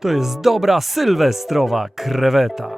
To jest dobra sylwestrowa kreweta.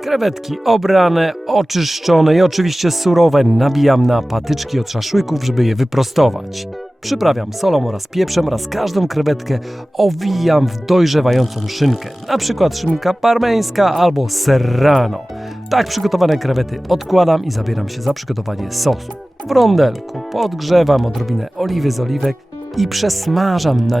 Krewetki obrane, oczyszczone i oczywiście surowe nabijam na patyczki od szaszłyków, żeby je wyprostować. Przyprawiam solą oraz pieprzem oraz każdą krewetkę owijam w dojrzewającą szynkę, na przykład szynka parmeńska albo serrano. Tak przygotowane krewety odkładam i zabieram się za przygotowanie sosu. W rondelku podgrzewam odrobinę oliwy z oliwek i przesmażam na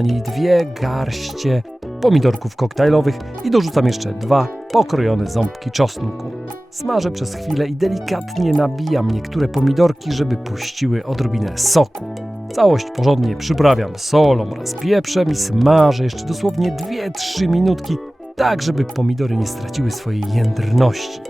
niej dwie garście pomidorków koktajlowych i dorzucam jeszcze dwa pokrojone ząbki czosnku. Smażę przez chwilę i delikatnie nabijam niektóre pomidorki, żeby puściły odrobinę soku. Całość porządnie przyprawiam solą oraz pieprzem i smażę jeszcze dosłownie 2-3 minutki, tak żeby pomidory nie straciły swojej jędrności.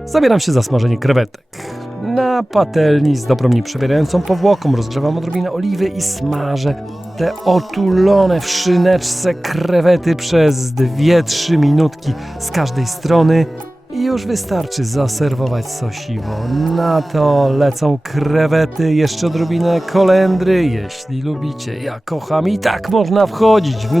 Zabieram się za smażenie krewetek. Na patelni z dobrą nieprzewierającą powłoką rozgrzewam odrobinę oliwy i smażę te otulone w szyneczce krewety przez 2-3 minutki z każdej strony i już wystarczy zaserwować sosiwo. Na to lecą krewety, jeszcze odrobinę kolendry, jeśli lubicie. Ja kocham i tak można wchodzić w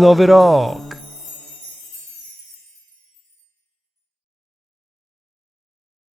nowy rok.